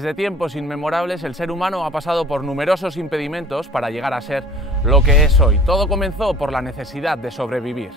Desde tiempos inmemorables el ser humano ha pasado por numerosos impedimentos para llegar a ser lo que es hoy. Todo comenzó por la necesidad de sobrevivir.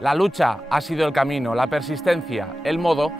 La lucha ha sido el camino, la persistencia, el modo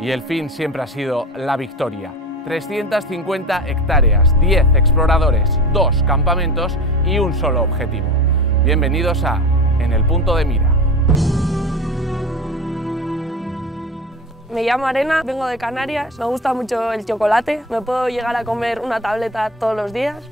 y el fin siempre ha sido la victoria. 350 hectáreas, 10 exploradores, 2 campamentos y un solo objetivo. Bienvenidos a En el punto de mira. Me llamo Arena, vengo de Canarias, me gusta mucho el chocolate, me puedo llegar a comer una tableta todos los días.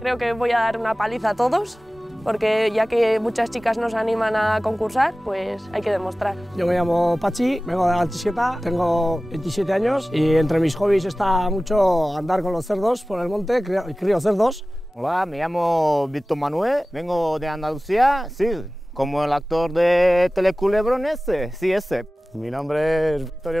Creo que voy a dar una paliza a todos, porque ya que muchas chicas nos animan a concursar, pues hay que demostrar. Yo me llamo Pachi, vengo de Altisieta, tengo 27 años y entre mis hobbies está mucho andar con los cerdos por el monte, crío, crío cerdos. Hola, me llamo Víctor Manuel, vengo de Andalucía, sí, como el actor de Teleculebrón ese, sí ese. Mi nombre es Victorio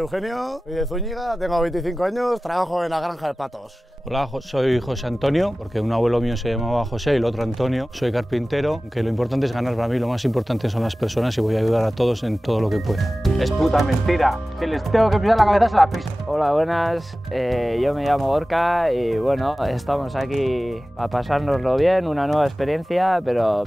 Eugenio, soy de Zúñiga, tengo 25 años, trabajo en la granja de patos. Hola, soy José Antonio, porque un abuelo mío se llamaba José y el otro Antonio. Soy carpintero, que lo importante es ganar para mí, lo más importante son las personas y voy a ayudar a todos en todo lo que pueda. Es puta mentira. Si les tengo que pisar la cabeza, se la piso. Hola, buenas. Eh, yo me llamo Orca y bueno, estamos aquí a pasárnoslo bien, una nueva experiencia, pero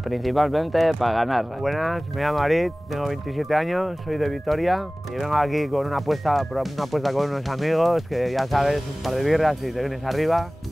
principalmente para ganar. Buenas, me llamo Arit, tengo 27 años, soy de Vitoria y vengo aquí con una apuesta, una apuesta con unos amigos que ya sabes, un par de birras y te vienes arriba.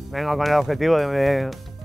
Vengo con el objetivo de,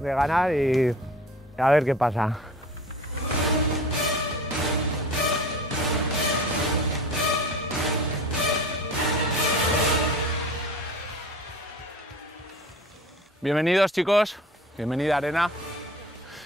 de- ganar y a ver qué pasa. Bienvenidos chicos, bienvenida Arena.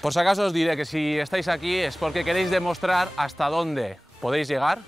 Por si acaso os diré que si estáis aquí es porque queréis demostrar hasta dónde podéis llegar,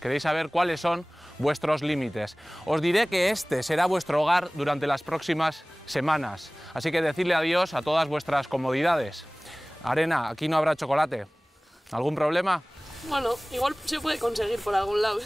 queréis saber cuáles son vuestros límites. Os diré que este será vuestro hogar durante las próximas semanas, así que decirle adiós a todas vuestras comodidades. Arena, aquí no habrá chocolate. ¿Algún problema? Bueno, igual se puede conseguir por algún lado.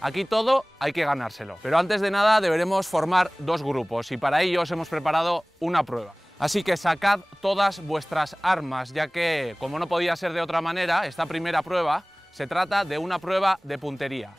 Aquí todo hay que ganárselo. Pero antes de nada deberemos formar dos grupos y para ello os hemos preparado una prueba. Así que sacad todas vuestras armas, ya que, como no podía ser de otra manera, esta primera prueba se trata de una prueba de puntería.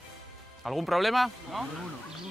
¿Algún problema?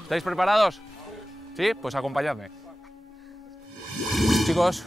¿Estáis preparados? ¿Sí? Pues acompañadme. Chicos,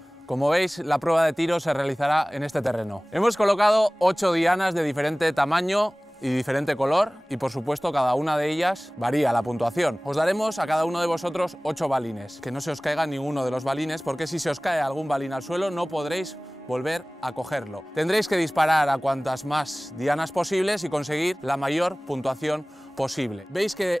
como veis, la prueba de tiro se realizará en este terreno. Hemos colocado ocho dianas de diferente tamaño y diferente color y por supuesto cada una de ellas varía la puntuación. Os daremos a cada uno de vosotros ocho balines. Que no se os caiga ninguno de los balines porque si se os cae algún balín al suelo no podréis volver a cogerlo. Tendréis que disparar a cuantas más dianas posibles y conseguir la mayor puntuación posible. Veis que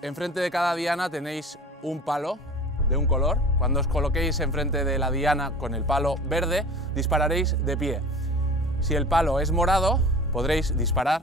enfrente de cada diana tenéis un palo de un color. Cuando os coloquéis enfrente de la diana con el palo verde, dispararéis de pie. Si el palo es morado, podréis disparar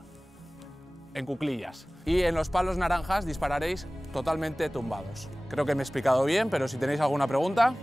en cuclillas. Y en los palos naranjas dispararéis totalmente tumbados. Creo que me he explicado bien, pero si tenéis alguna pregunta.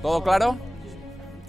¿Todo claro?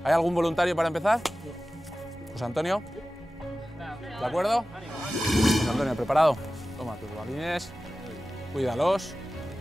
¿Hay algún voluntario para empezar? José Antonio. ¿De acuerdo? José Antonio, ¿preparado? Toma tus balines, cuídalos,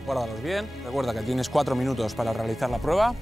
guárdalos bien. Recuerda que tienes cuatro minutos para realizar la prueba.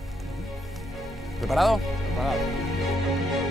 ¿Preparado? Preparado.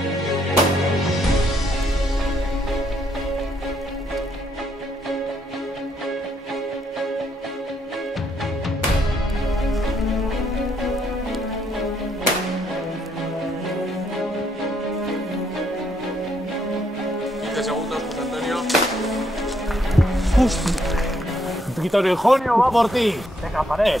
Victorio Eugenio va por ti. Venga, pared.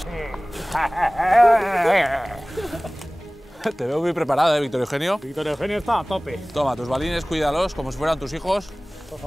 Te veo muy preparado, ¿eh, Víctor Eugenio? Victorio Eugenio está a tope. Toma, tus balines, cuídalos como si fueran tus hijos.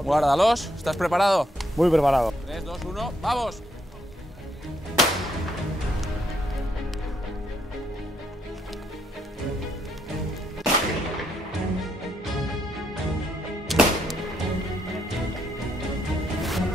Guárdalos. ¿Estás preparado? Muy preparado. 3, 2, 1, ¡vamos!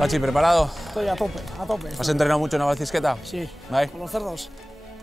Pachi, ¿preparado? Estoy a tope, a tope. ¿Has entrenado mucho en Navalcisqueta? Sí, Vale. con los cerdos.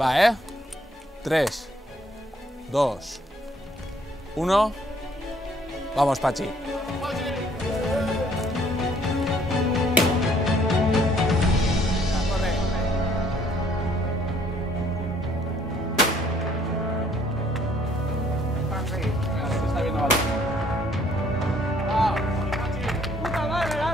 Va, ¿eh? 3, 2, 1. Vamos, Pachi.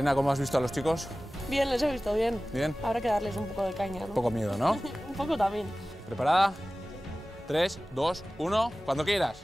Arena, ¿cómo has visto a los chicos? Bien, les he visto bien. Bien. Habrá que darles un poco de caña, ¿no? Un poco miedo, ¿no? un poco también. ¿Preparada? 3, 2, 1, cuando quieras.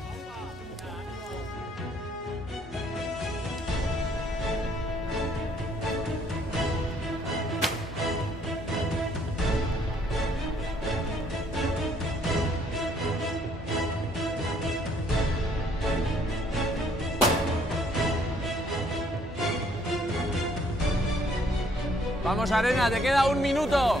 Vamos, Arena, te queda un minuto.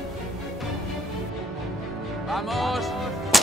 Vamos,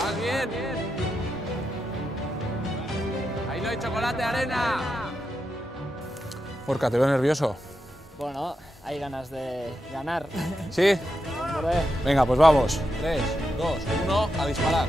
vas bien. Ahí no hay chocolate, Arena. Orca, te veo nervioso. Bueno, hay ganas de ganar. ¿Sí? Venga, pues vamos. 3, 2, 1, a disparar.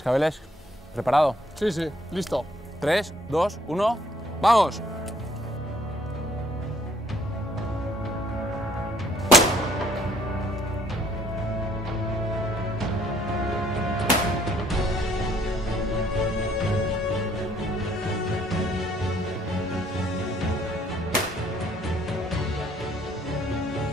Escabeles, ¿preparado? Sí, sí, listo. 3, 2, 1, ¡vamos!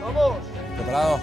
¡Vamos! ¿Preparado?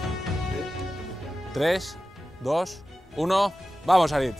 3, 2, 1, ¡vamos, Arit!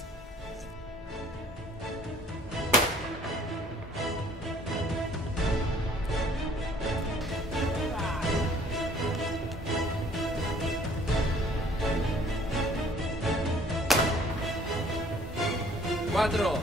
Cuatro,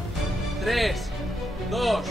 tres, dos,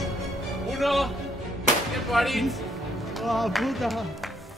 uno. Tiempo, Arit.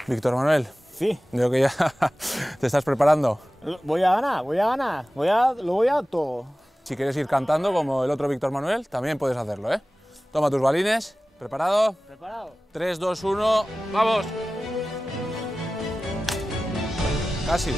Víctor Manuel, Sí, veo que ya te estás preparando. voy a ganar, voy a ganar, voy a, lo voy a todo. Si quieres ir cantando como el otro Víctor Manuel, también puedes hacerlo, ¿eh? Toma tus balines. ¿Preparado? ¿Preparado? 3, 2, 1, ¡vamos! Casi.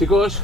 Chicos,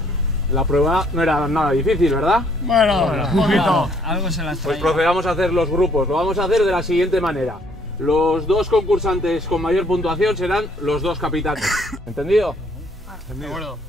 la prueba no era nada difícil, ¿verdad? Bueno, un poquito. Algo se las Pues procedamos a hacer los grupos. Lo vamos a hacer de la siguiente manera. Los dos concursantes con mayor puntuación serán los dos capitanes. ¿Entendido?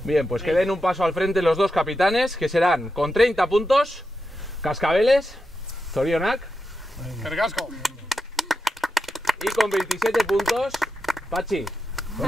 Bien, pues que den un paso al frente los dos capitanes, que serán con 30 puntos, Cascabeles, Zorionak, Cargasco. y con 27 puntos, Pachi,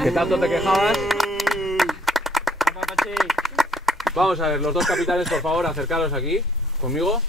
que tanto te quejabas. Vamos a ver, los dos capitanes, por favor, acercaros aquí, conmigo.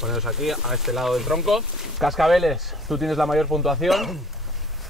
Poneros aquí, a este lado del tronco. Cascabeles, tú tienes la mayor puntuación.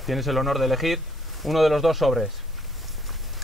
Tienes el honor de elegir uno de los dos sobres.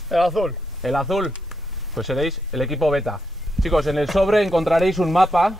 El azul. El azul, pues seréis el equipo beta. Chicos, en el sobre encontraréis un mapa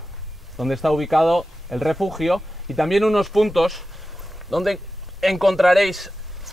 donde está ubicado el refugio y también unos puntos donde encontraréis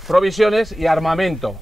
provisiones y armamento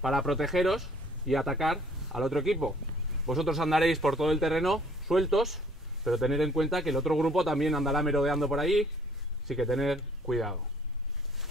para protegeros y atacar al otro equipo. Vosotros andaréis por todo el terreno sueltos, pero tened en cuenta que el otro grupo también andará merodeando por allí, así que tened cuidado.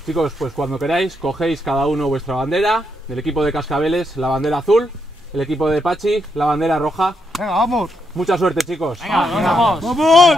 Chicos, pues cuando queráis, cogéis cada uno vuestra bandera. Del equipo de Cascabeles, la bandera azul. El equipo de Pachi, la bandera roja. Venga, vamos. Mucha suerte, chicos. ¡Vamos! ¡Vamos!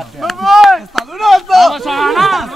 ¡Está durazo! ¡Vamos a ganar!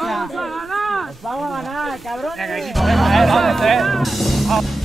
¡Vamos a ganar, cabrones!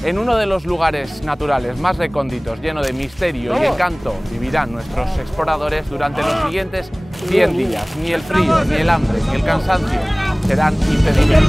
En uno de los lugares naturales más recónditos, lleno de misterio y encanto, vivirán nuestros exploradores durante los siguientes 100 días. Ni el frío, ni el hambre, ni el cansancio serán impedibles.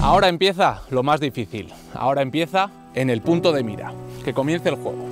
Ahora empieza lo más difícil. Ahora empieza en el punto de mira. Que comience el juego.